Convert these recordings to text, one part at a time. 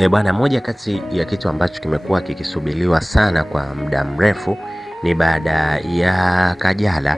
E bwana, moja kati ya kitu ambacho kimekuwa kikisubiriwa sana kwa muda mrefu ni baada ya Kajala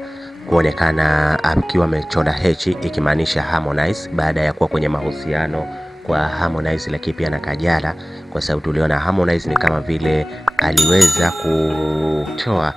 kuonekana akiwa amechora hechi, ikimaanisha Harmonize baada ya kuwa kwenye mahusiano kwa Harmonize, lakini pia na Kajala, kwa sababu tuliona Harmonize ni kama vile aliweza kutoa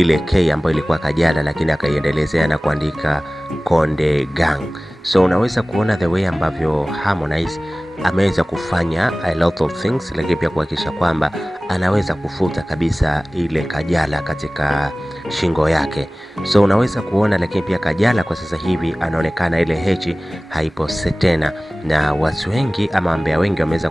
ile K ambayo ilikuwa Kajala, lakini akaiendelezea na kuandika Konde Gang. So unaweza kuona the way ambavyo Harmonize ameweza kufanya a lot of things, lakini pia kuhakikisha kwamba anaweza kufuta kabisa ile Kajala katika shingo yake. So unaweza kuona, lakini pia Kajala kwa sasa hivi anaonekana ile hechi haipo tena, na watu wengi ama wambea wengi wameweza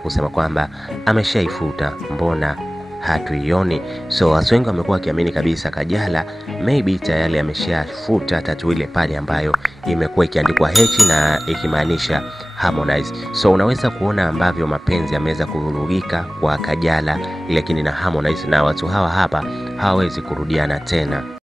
kusema kwamba ameshaifuta, mbona hatuioni? So watu wengi wamekuwa wakiamini kabisa Kajala maybe tayari ameshafuta tatu ile pale ambayo imekuwa ikiandikwa H na ikimaanisha Harmonize. So unaweza kuona ambavyo mapenzi yameweza kuvurugika kwa Kajala, lakini na Harmonize, na watu hawa hapa hawawezi kurudiana tena.